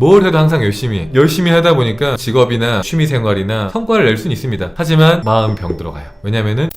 뭘 해도 항상 열심히 해. 열심히 하다 보니까 직업이나 취미 생활이나 성과를 낼 수는 있습니다. 하지만 마음 병 들어가요. 왜냐면은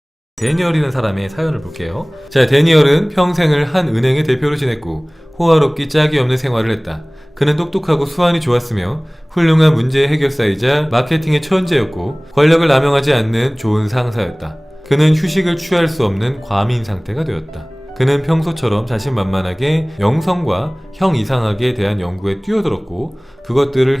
데니얼이라는 사람의 사연을 볼게요. 자, 데니얼은 평생을 한 은행의 대표로 지냈고 호화롭기 짝이 없는 생활을 했다. 그는 똑똑하고 수완이 좋았으며 훌륭한 문제 해결사이자 마케팅의 천재였고 권력을 남용하지 않는 좋은 상사였다. 그는 휴식을 취할 수 없는 과민 상태가 되었다. 그는 평소처럼 자신만만하게 영성과 형 이상학에 대한 연구에 뛰어들었고 그것들을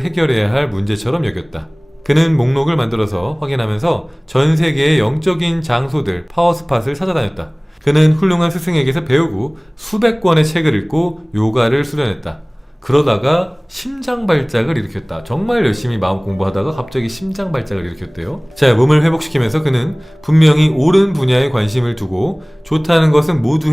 해결해야 할 문제처럼 여겼다. 그는 목록을 만들어서 확인하면서 전 세계의 영적인 장소들, 파워스팟을 찾아다녔다. 그는 훌륭한 스승에게서 배우고 수백 권의 책을 읽고 요가를 수련했다. 그러다가 심장 발작을 일으켰다. 정말 열심히 마음 공부하다가 갑자기 심장 발작을 일으켰대요. 자, 몸을 회복시키면서 그는 분명히 옳은 분야에 관심을 두고 좋다는 것은 모두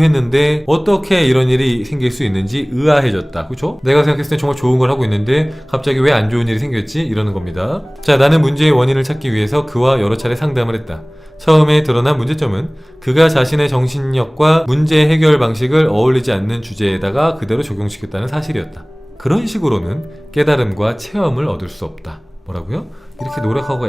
했는데 어떻게 이런 일이 생길 수 있는지 의아해졌다. 그쵸? 내가 생각했을 때 정말 좋은 걸 하고 있는데 갑자기 왜 안 좋은 일이 생겼지? 이러는 겁니다. 자, 나는 문제의 원인을 찾기 위해서 그와 여러 차례 상담을 했다. 처음에 드러난 문제점은 그가 자신의 정신력과 문제 해결 방식을 어울리지 않는 주제에다가 그대로 적용시켰다는 사실이었다. 그런 식으로는 깨달음과 체험을 얻을 수 없다. 뭐라고요? 이렇게 노력하고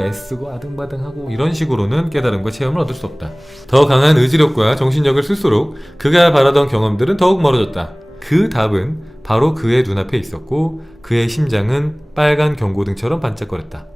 애쓰고 아등바등하고 이런 식으로는 깨달음과 체험을 얻을 수 없다. 더 강한 의지력과 정신력을 쓸수록 그가 바라던 경험들은 더욱 멀어졌다. 그 답은 바로 그의 눈앞에 있었고 그의 심장은 빨간 경고등처럼 반짝거렸다.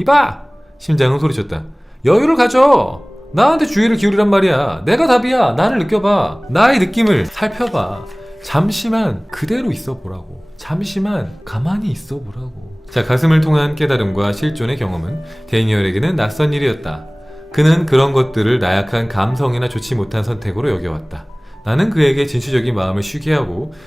이봐! 심장은 소리쳤다. 여유를 가져! 나한테 주의를 기울이란 말이야. 내가 답이야. 나를 느껴봐. 나의 느낌을 살펴봐. 잠시만 그대로 있어 보라고. 잠시만 가만히 있어 보라고. 자, 가슴을 통한 깨달음과 실존의 경험은 데니얼에게는 낯선 일이었다. 그는 그런 것들을 나약한 감성이나 좋지 못한 선택으로 여겨왔다. 나는 그에게 진취적인 마음을 쉬게 하고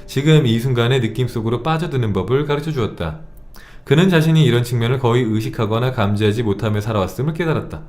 지금 이 순간의 느낌 속으로 빠져드는 법을 가르쳐 주었다. 그는 자신이 이런 측면을 거의 의식하거나 감지하지 못하며 살아왔음을 깨달았다.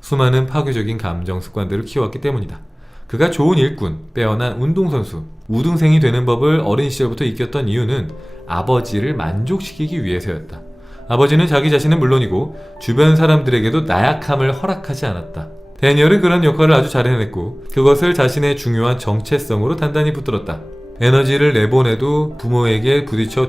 수많은 파괴적인 감정 습관들을 키워왔기 때문이다. 그가 좋은 일꾼, 빼어난 운동선수, 우등생이 되는 법을 어린 시절부터 익혔던 이유는 아버지를 만족시키기 위해서였다. 아버지는 자기 자신은 물론이고 주변 사람들에게도 나약함을 허락하지 않았다. 데니얼은 그런 역할을 아주 잘 해냈고 그것을 자신의 중요한 정체성으로 단단히 붙들었다. 에너지를 내보내도 부모에게 부딪혀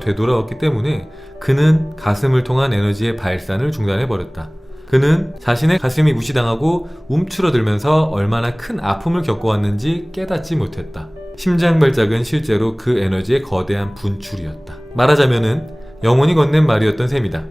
되돌아왔기 때문에 그는 가슴을 통한 에너지의 발산을 중단해버렸다. 그는 자신의 가슴이 무시당하고 움츠러들면서 얼마나 큰 아픔을 겪어왔는지 깨닫지 못했다. 심장 발작은 실제로 그 에너지의 거대한 분출이었다. 말하자면은 영혼이 건넨 말이었던 셈이다.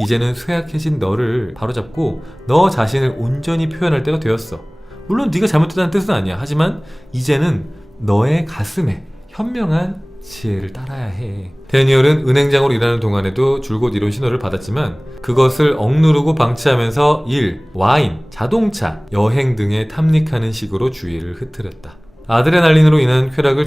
이제는 쇠약해진 너를 바로잡고 너 자신을 온전히 표현할 때가 되었어. 물론 네가 잘못했다는 뜻은 아니야. 하지만 이제는 너의 가슴에 현명한 지혜를 따라야 해. 데니얼은 은행장으로 일하는 동안에도 줄곧 이런 신호를 받았지만 그것을 억누르고 방치하면서 일, 와인, 자동차, 여행 등에 탐닉하는 식으로 주의를 흐트렸다. 아드레날린으로 인한 쾌락을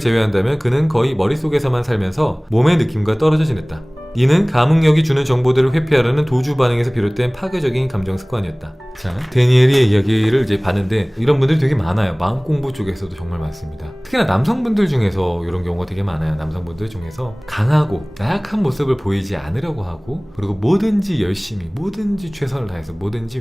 제외한다면 그는 거의 머릿속에서만 살면서 몸의 느낌과 떨어져 지냈다. 이는 감흥력이 주는 정보들을 회피하려는 도주 반응에서 비롯된 파괴적인 감정 습관이었다. 자, 데니엘의 이야기를 이제 봤는데 이런 분들이 되게 많아요. 마음 공부 쪽에서도 정말 많습니다. 특히나 남성분들 중에서 이런 경우가 되게 많아요. 남성분들 중에서 강하고 나약한 모습을 보이지 않으려고 하고 그리고 뭐든지 열심히, 뭐든지 최선을 다해서 뭐든지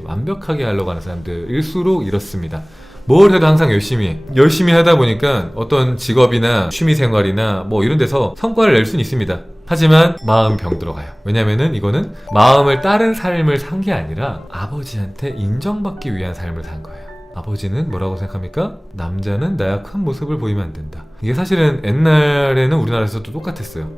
완벽하게 하려고 하는 사람들일수록 이렇습니다. 뭘 해도 항상 열심히 해. 열심히 하다 보니까 어떤 직업이나 취미 생활이나 뭐 이런 데서 성과를 낼 수는 있습니다. 하지만 마음 병 들어가요. 왜냐면은 이거는 마음을 따른 삶을 산 게 아니라 아버지한테 인정받기 위한 삶을 산 거예요. 아버지는 뭐라고 생각합니까? 남자는 나약한 모습을 보이면 안 된다. 이게 사실은 옛날에는 우리나라에서도 똑같았어요.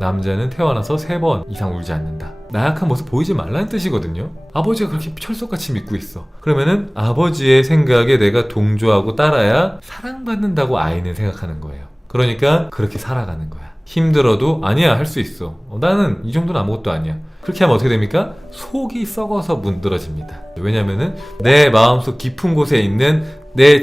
남자는 태어나서 세 번 이상 울지 않는다. 나약한 모습 보이지 말라는 뜻이거든요. 아버지가 그렇게 철석같이 믿고 있어. 그러면은 아버지의 생각에 내가 동조하고 따라야 사랑받는다고 아이는 생각하는 거예요. 그러니까 그렇게 살아가는 거야. 힘들어도 아니야 할 수 있어. 어, 나는 이 정도는 아무것도 아니야. 그렇게 하면 어떻게 됩니까? 속이 썩어서 문드러집니다. 왜냐면은 내 마음속 깊은 곳에 있는 내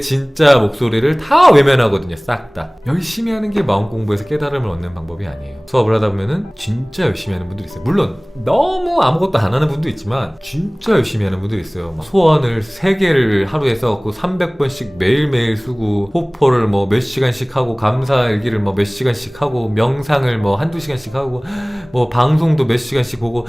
진짜 목소리를 다 외면하거든요. 싹 다. 열심히 하는 게 마음 공부에서 깨달음을 얻는 방법이 아니에요. 수업을 하다 보면은 진짜 열심히 하는 분들이 있어요. 물론 너무 아무것도 안 하는 분도 있지만 진짜 열심히 하는 분들이 있어요. 막 소원을 3개를 하루에 써갖고 300번씩 매일매일 쓰고 호포를 뭐 몇 시간씩 하고 감사 일기를 뭐 몇 시간씩 하고 명상을 뭐 한두 시간씩 하고 뭐 방송도 몇 시간씩 보고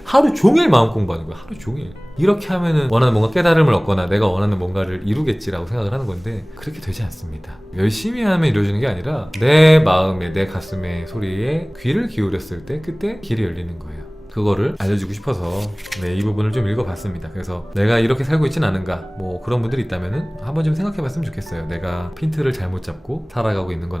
하루 종일 마음 공부하는 거야. 하루 종일. 이렇게 하면은 원하는 뭔가 깨달음을 얻거나 내가 원하는 뭔가를 이루겠지라고 생각을 하는 건데 그렇게 되지 않습니다. 열심히 하면 이루어지는 게 아니라 내 마음에 내 가슴의 소리에 귀를 기울였을 때 그때 길이 열리는 거예요. 그거를 알려주고 싶어서 네, 이 부분을 좀 읽어봤습니다. 그래서 내가 이렇게 살고 있진 않은가 뭐 그런 분들이 있다면은 한번 좀 생각해봤으면 좋겠어요. 내가 핀트를 잘못 잡고 살아가고 있는 건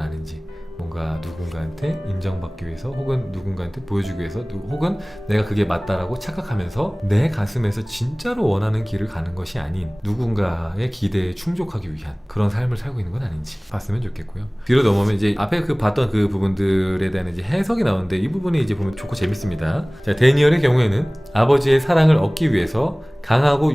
아닌지 뭔가 누군가한테 인정받기 위해서 혹은 누군가한테 보여주기 위해서 누- 혹은 내가 그게 맞다라고 착각하면서 내 가슴에서 진짜로 원하는 길을 가는 것이 아닌 누군가의 기대에 충족하기 위한 그런 삶을 살고 있는 건 아닌지 봤으면 좋겠고요. 뒤로 넘어오면 이제 앞에 그 봤던 그 부분들에 대한 이제 해석이 나오는데 이 부분이 이제 보면 좋고 재밌습니다. 자, 데니얼의 경우에는 아버지의 사랑을 얻기 위해서 강하고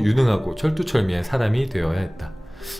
유능하고 철두철미한 사람이 되어야 했다.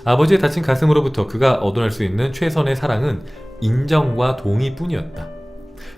아버지의 다친 가슴으로부터 그가 얻어낼 수 있는 최선의 사랑은 인정과 동의뿐이었다.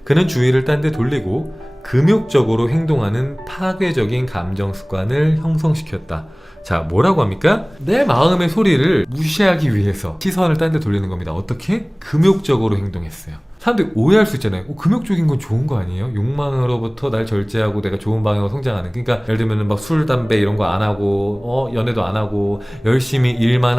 그는 주의를 딴 데 돌리고 금욕적으로 행동하는 파괴적인 감정 습관을 형성시켰다. 자, 뭐라고 합니까? 내 마음의 소리를 무시하기 위해서 시선을 딴 데 돌리는 겁니다. 어떻게? 금욕적으로 행동했어요. 사람들이 오해할 수 있잖아요. 어, 금욕적인 건 좋은 거 아니에요? 욕망으로부터 날 절제하고 내가 좋은 방향으로 성장하는. 그러니까 예를 들면 막 술, 담배 이런 거 안 하고, 어, 연애도 안 하고, 열심히 일만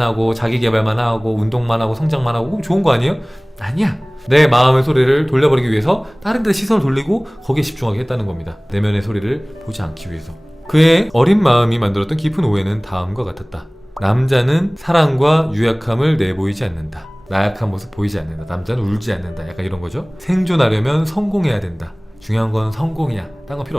하고, 자기 개발만 하고, 운동만 하고, 성장만 하고, 그럼 좋은 거 아니에요? 아니야. 내 마음의 소리를 돌려버리기 위해서 다른 데 시선을 돌리고 거기에 집중하게 했다는 겁니다. 내면의 소리를 보지 않기 위해서. 그의 어린 마음이 만들었던 깊은 오해는 다음과 같았다. 남자는 사랑과 유약함을 내보이지 않는다. 나약한 모습 보이지 않는다. 남자는 울지 않는다. 약간 이런 거죠. 생존하려면 성공해야 된다. 중요한 건 성공이야. 딴거 필요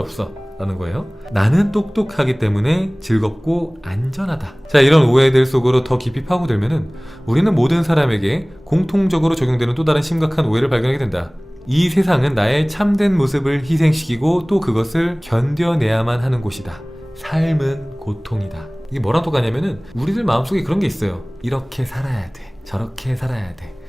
없어. 라는 거예요. 나는 똑똑하기 때문에 즐겁고 안전하다. 자, 이런 오해들 속으로 더 깊이 파고들면은 우리는 모든 사람에게 공통적으로 적용되는 또 다른 심각한 오해를 발견하게 된다. 이 세상은 나의 참된 모습을 희생시키고 또 그것을 견뎌내야만 하는 곳이다. 삶은 고통이다. 이게 뭐랑 똑같냐면은 우리들 마음속에 그런 게 있어요. 이렇게 살아야 돼. 저렇게 살아야 돼.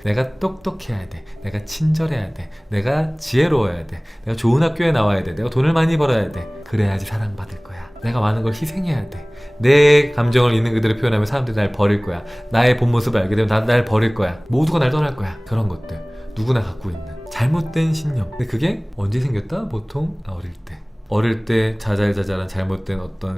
내가 똑똑해야 돼. 내가 친절해야 돼. 내가 지혜로워야 돼. 내가 좋은 학교에 나와야 돼. 내가 돈을 많이 벌어야 돼. 그래야지 사랑받을 거야. 내가 많은 걸 희생해야 돼. 내 감정을 있는 그대로 표현하면 사람들이 날 버릴 거야. 나의 본 모습을 알게 되면 다날 버릴 거야. 모두가 날 떠날 거야. 그런 것들. 누구나 갖고 있는 잘못된 신념. 근데 그게 언제 생겼다? 보통 어릴 때. 어릴 때 자잘자잘한 잘못된 어떤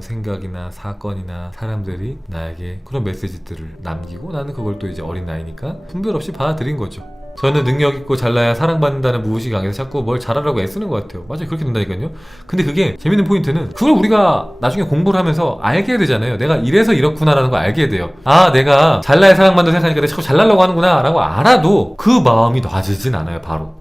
생각이나 사건이나 사람들이 나에게 그런 메시지들을 남기고 나는 그걸 또 이제 어린 나이니까 분별 없이 받아들인 거죠. 저는 능력 있고 잘나야 사랑받는다는 무의식 강에서 자꾸 뭘 잘하라고 애쓰는 것 같아요. 맞아요. 그렇게 된다니까요. 근데 그게 재밌는 포인트는 그걸 우리가 나중에 공부를 하면서 알게 되잖아요. 내가 이래서 이렇구나라는 걸 알게 돼요. 아, 내가 잘나야 사랑받는 생각하니까 내가 자꾸 잘나려고 하는구나 라고 알아도 그 마음이 놔지진 않아요. 바로.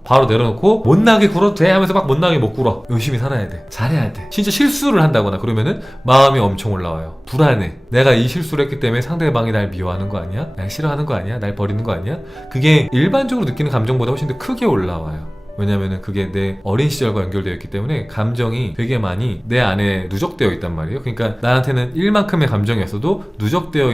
바로 내려놓고 못나게 굴어도 돼 하면서 막 못나게 못 굴어. 열심히 살아야 돼. 잘해야 돼. 진짜 실수를 한다거나 그러면은 마음이 엄청 올라와요. 불안해. 내가 이 실수를 했기 때문에 상대방이 날 미워하는 거 아니야? 날 싫어하는 거 아니야? 날 버리는 거 아니야? 그게 일반적으로 느끼는 감정보다 훨씬 더 크게 올라와요. 왜냐면은 그게 내 어린 시절과 연결되어 있기 때문에 감정이 되게 많이 내 안에 누적되어 있단 말이에요. 그러니까 나한테는 1만큼의 감정이었어도 누적되어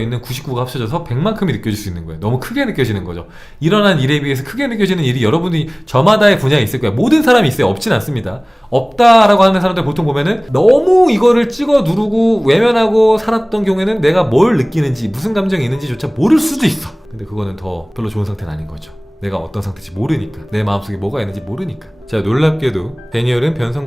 있는 99가 합쳐져서 100만큼이 느껴질 수 있는 거예요. 너무 크게 느껴지는 거죠. 일어난 일에 비해서 크게 느껴지는 일이 여러분이 저마다의 분야에 있을 거예요. 모든 사람이 있어요. 없진 않습니다. 없다라고 하는 사람들 보통 보면은 너무 이거를 찍어 누르고 외면하고 살았던 경우에는 내가 뭘 느끼는지 무슨 감정이 있는지조차 모를 수도 있어. 근데 그거는 더 별로 좋은 상태는 아닌 거죠. 내가 어떤 상태인지 모르니까 내 마음속에 뭐가 있는지 모르니까. 자 놀랍게도 데니얼은 변성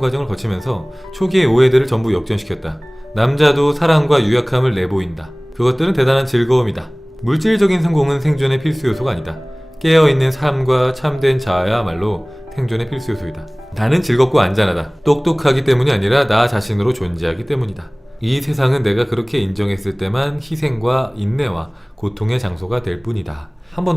과정을 거치면서 초기의 오해들을 전부 역전시켰다. 남자도 사랑과 유약함을 내보인다. 그것들은 대단한 즐거움이다. 물질적인 성공은 생존의 필수 요소가 아니다. 깨어있는 삶과 참된 자아야말로 생존의 필수 요소이다. 나는 즐겁고 안전하다. 똑똑하기 때문이 아니라 나 자신으로 존재하기 때문이다. 이 세상은 내가 그렇게 인정했을 때만 희생과 인내와 고통의 장소가 될 뿐이다. 한 번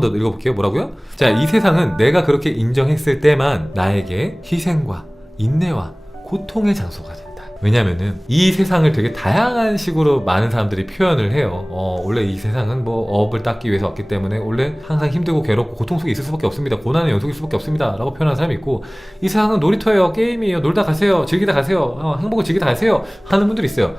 더 읽어볼게요. 뭐라고요? 자, 이 세상은 내가 그렇게 인정했을 때만 나에게 희생과 인내와 고통의 장소가 된다. 왜냐면은 이 세상을 되게 다양한 식으로 많은 사람들이 표현을 해요. 어, 원래 이 세상은 뭐 업을 닦기 위해서 왔기 때문에 원래 항상 힘들고 괴롭고 고통 속에 있을 수밖에 없습니다. 고난의 연속일 수밖에 없습니다. 라고 표현하는 사람이 있고 이 세상은 놀이터예요. 게임이에요. 놀다 가세요. 즐기다 가세요. 어, 행복을 즐기다 가세요. 하는 분들이 있어요.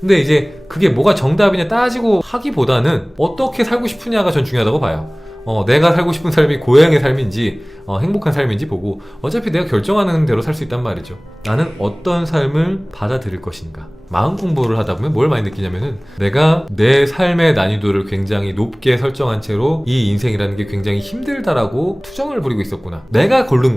근데 이제 그게 뭐가 정답이냐 따지고 하기보다는 어떻게 살고 싶으냐가 전 중요하다고 봐요. 어, 내가 살고 싶은 삶이 고향의 삶인지 어, 행복한 삶인지 보고 어차피 내가 결정하는 대로 살 수 있단 말이죠. 나는 어떤 삶을 받아들일 것인가. 마음 공부를 하다 보면 뭘 많이 느끼냐면은 내가 내 삶의 난이도를 굉장히 높게 설정한 채로 이 인생이라는 게 굉장히 힘들다라고 투정을 부리고 있었구나. 내가 고른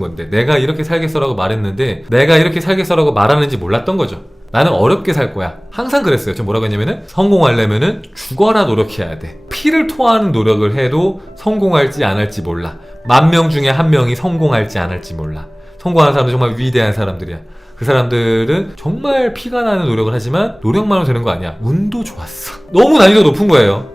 건데 내가 이렇게 살겠어라고 말했는데 내가 이렇게 살겠어라고 말하는지 몰랐던 거죠. 나는 어렵게 살 거야. 항상 그랬어요. 저 뭐라고 했냐면은 성공하려면은 죽어라 노력해야 돼. 피를 토하는 노력을 해도 성공할지 안 할지 몰라. 만 명 중에 한 명이 성공할지 안 할지 몰라. 성공하는 사람들 정말 위대한 사람들이야. 그 사람들은 정말 피가 나는 노력을 하지만 노력만으로 되는 거 아니야. 운도 좋았어. 너무 난이도가 높은 거예요.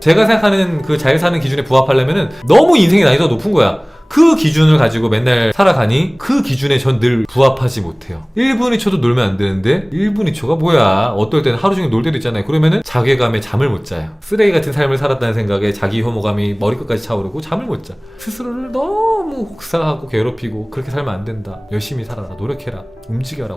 제가 생각하는 그 잘 사는 기준에 부합하려면은 너무 인생의 난이도가 높은 거야. 그 기준을 가지고 맨날 살아가니 그 기준에 전 늘 부합하지 못해요. 1분 2초도 놀면 안 되는데 1분 2초가 뭐야? 어떨 때는 하루 종일 놀 때도 있잖아요. 그러면은 자괴감에 잠을 못 자요. 쓰레기 같은 삶을 살았다는 생각에 자기 혐오감이 머리끝까지 차오르고 잠을 못 자. 스스로를 너무 혹사하고 괴롭히고 그렇게 살면 안 된다. 열심히 살아라. 노력해라. 움직여라.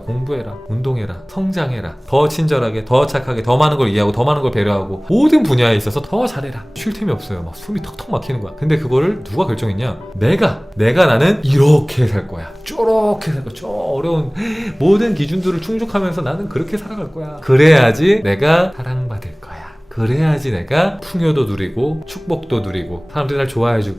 공부해라. 운동해라. 성장해라. 더 친절하게, 더 착하게, 더 많은 걸 이해하고 더 많은 걸 배려하고 모든 분야에 있어서 더 잘해라. 쉴 틈이 없어요. 막 숨이 턱턱 막히는 거야. 근데 그거를 누가 결정했냐? 내가 내가 나는 이렇게 살 거야. 쪼렇게 살 거야. 저 어려운 모든 기준들을 충족하면서 나는 그렇게 살아갈 거야. 그래야지 내가 사랑받을 거야. 그래야지 내가 풍요도 누리고 축복도 누리고 사람들이 날 좋아해 줄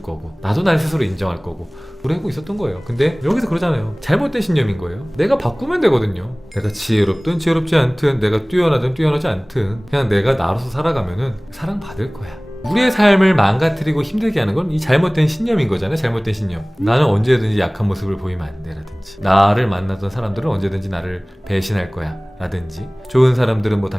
거고 나도 날 스스로 인정할 거고 그러고 있었던 거예요. 근데 여기서 그러잖아요. 잘못된 신념인 거예요. 내가 바꾸면 되거든요. 내가 지혜롭든 지혜롭지 않든 내가 뛰어나든 뛰어나지 않든 그냥 내가 나로서 살아가면은 사랑받을 거야. 우리의 삶을 망가뜨리고 힘들게 하는 건 이 잘못된 신념인 거잖아요. 잘못된 신념. 나는 언제든지 약한 모습을 보이면 안 돼라든지. 나를 만나던 사람들은 언제든지 나를 배신할 거야. 라든지. 좋은 사람들은 뭐 다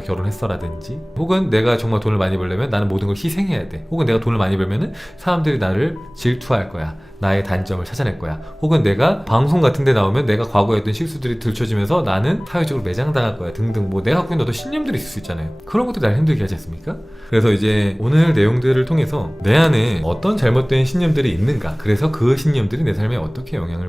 결혼했어 라든지. 혹은 내가 정말 돈을 많이 벌려면 나는 모든 걸 희생해야 돼. 혹은 내가 돈을 많이 벌면은 사람들이 나를 질투할 거야. 나의 단점을 찾아낼 거야. 혹은 내가 방송 같은 데 나오면 내가 과거에 했던 실수들이 들춰지면서 나는 사회적으로 매장당할 거야. 등등. 뭐 내가 갖고 있는 어떤 신념들이 있을 수 있잖아요. 그런 것도 날 힘들게 하지 않습니까? 그래서 이제 오늘 내용들을 통해서 내 안에 어떤 잘못된 신념들이 있는가. 그래서 그 신념들이 내 삶에 어떻게 영향을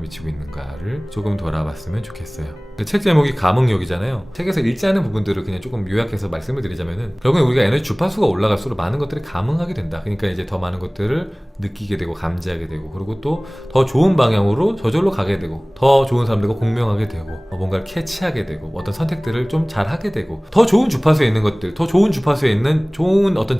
미치고 있는가를 조금 돌아봤으면 좋겠어요. 그책 제목이 감흥력이잖아요. 책에서 읽지 않은 부분들을 그냥 조금 요약해서 말씀을 드리자면은 결국에 우리가 에너지 주파수가 올라갈수록 많은 것들이 감흥하게 된다. 그러니까 이제 더 많은 것들을 느끼게 되고 감지하게 되고 그리고 또 더 좋은 방향으로 저절로 가게 되고 더 좋은 사람들과 공명하게 되고 어, 뭔가를 캐치하게 되고 어떤 선택들을 좀 잘 하게 되고 더 좋은 주파수에 있는 것들 더 좋은 주파수에 있는 좋은 어떤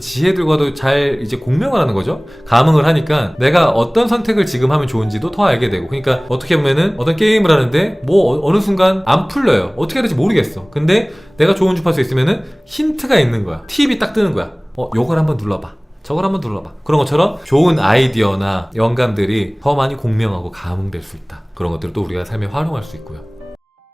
지혜들과도 잘 이제 공명을 하는 거죠 감흥을 하니까 내가 어떤 선택을 지금 하면 좋은지도 더 알게 되고 그러니까 어떻게 보면은 어떤 게임을 하는데 뭐 어- 어느 순간 안 풀려요 어떻게 해야 될지 모르겠어 근데 내가 좋은 주파수에 있으면은 힌트가 있는 거야 팁이 딱 뜨는 거야 어 요걸 한번 눌러봐 저걸 한번 눌러봐. 그런 것처럼 좋은 아이디어나 영감들이 더 많이 공명하고 감흥될 수 있다. 그런 것들을 또 우리가 삶에 활용할 수 있고요.